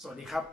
สวัสดีครับ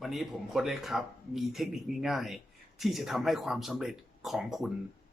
วันนี้ผมโค้ดเล็กครับ มีเทคนิคง่ายๆ ที่จะทำให้ความสำเร็จของคุณ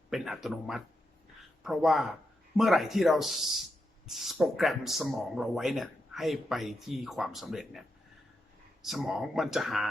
เป็นอัตโนมัติ เพราะว่าเมื่อไหร่ที่เราสโปรแกรมสมองเราไว้เนี่ยให้ไปที่ความสำเร็จเนี่ยสมองมันจะหา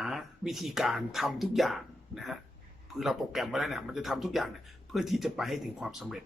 วิธีการทำทุกอย่างนะฮะคือเราโปรแกรมไว้แล้วเนี่ยมันจะทำทุกอย่างเนี่ยเพื่อที่จะไปให้ถึงความสำเร็จ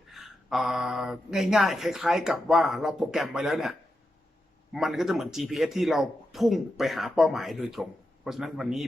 ง่ายๆ คล้าย ๆ กับว่าเราโปรแกรมไว้แล้วเนี่ย มันก็จะเหมือน GPS ที่เราพุ่งไปหาเป้าหมายโดยตรง เพราะฉะนั้นวันนี้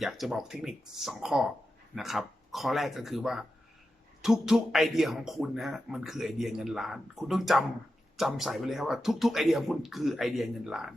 อยากจะบอกเทคนิค 2 ข้อนะครับ ข้อแรกก็คือว่าทุกๆไอเดียของคุณนะฮะมันคือไอเดียเงินล้าน คุณต้องจำจำใส่ไว้เลยครับว่าทุก ๆ ไอเดียของคุณคือไอเดียเงินล้าน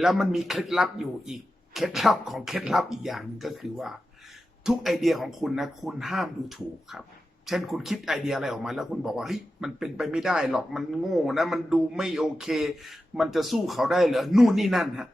แล้วมันมีเคล็ดลับอยู่อีกเคล็ดลับของเคล็ดลับอีกอย่างนึงก็คือว่า ทุกไอเดียของคุณนะ คุณห้ามดูถูกครับ เช่นคุณคิดไอเดียอะไรออกมา แล้วคุณบอกว่าเฮ้ยมันเป็นไปไม่ได้หรอกมันโง่นะ มันดูไม่โอเค มันจะสู้เขาได้เหรอนู่นนี่นั่นฮะ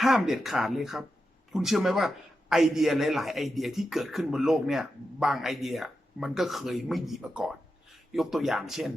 ห้ามเด็ดขาดเลยครับ คุณเชื่อไหมว่าไอเดียหลาย ๆ ไอเดียที่เกิดขึ้นบนโลกเนี่ย บางไอเดียมันก็เคยไม่ดีมาก่อน ยกตัวอย่างเช่น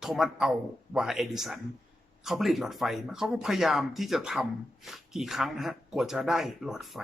โทมัสเอาวาเอดิสันเขาผลิตหลอดไฟมาเขาก็พยายามที่จะทำกี่ครั้งนะฮะกว่าจะได้หลอดไฟ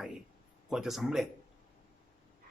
กว่าจะสำเร็จ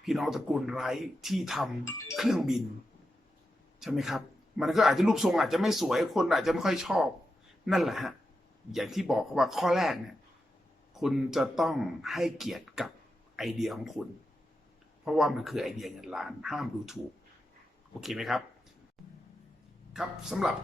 พี่น้องตระกูลไรท์ที่ทำเครื่องบิน ใช่ไหมครับ มันก็อาจจะรูปทรงอาจจะไม่สวยคนอาจจะไม่ค่อยชอบ นั่นแหละฮะอย่างที่บอกเขาว่าข้อแรกเนี่ย คุณจะต้องให้เกียรติกับไอเดียของคุณ เพราะว่ามันคือไอเดียเงินล้าน ห้ามดูถูก โอเคไหมครับ ครับสำหรับ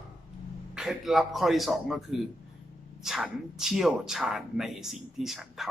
เคล็ดลับข้อที่สองก็คือ ฉันเชี่ยวชาญในสิ่งที่ฉันท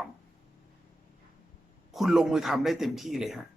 ำคุณลงมือทำได้เต็มที่เลยฮะ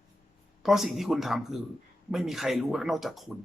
เพราะสิ่งที่คุณทำคือ ไม่มีใครรู้นอกจากคุณ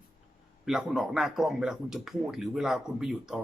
เวลาคุณออกหน้ากล้อง เวลาคุณจะพูด หรือเวลาคุณไปอยู่ต่อ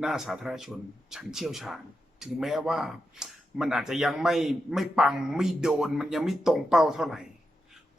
หน้าสาธารณชน ฉันเชี่ยวชาญ ถึงแม้ว่ามันอาจจะยังไม่ไม่ปังไม่โดน มันยังไม่ตรงเป้าเท่าไหร่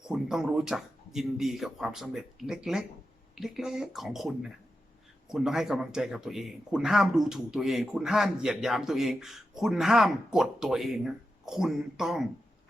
คุณต้องรู้จักยินดีกับความสำเร็จเล็ก ๆ เล็ก ๆ ของคุณนะคุณต้องให้กำลังใจกับตัวเอง คุณห้ามดูถูกตัวเอง คุณห้ามเหยียดหยามตัวเอง คุณห้ามกดตัวเองนะคุณต้อง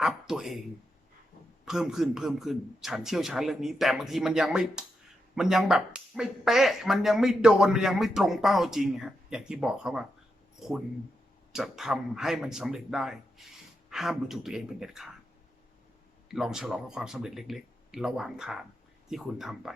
อัพตัวเอง เพิ่มขึ้นเพิ่มขึ้น ฉันเชี่ยวชาญเรื่องนี้ แต่บางทีมันยังไม่ มันยังแบบไม่เป๊ะ มันยังไม่โดนมันยังไม่ตรงเป้าจริงฮะอย่างที่บอกเขาว่า คุณจะทำให้มันสำเร็จได้ ห้ามดูถูกตัวเองเป็นเด็ดขาดลองฉลองกับความสำเร็จเล็ก ๆ ระหว่างทางที่คุณทำไป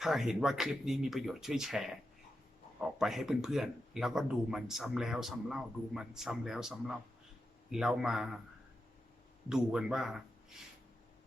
ถ้าเห็นว่าคลิปนี้มีประโยชน์ช่วยแชร์ออกไปให้เพื่อนๆ แล้วก็ดูมันซ้ำแล้วซ้ำเล่า ดูมันซ้ำแล้วซ้ำเล่า แล้วมา ดูกันว่า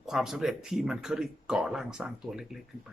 ความสำเร็จที่มันเคยก่อร่างสร้างตัวเล็ก ๆ ขึ้นไป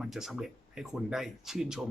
มันจะสำเร็จให้คุณได้ชื่นชม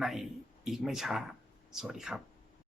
ในอีกไม่ช้า สวัสดีครับ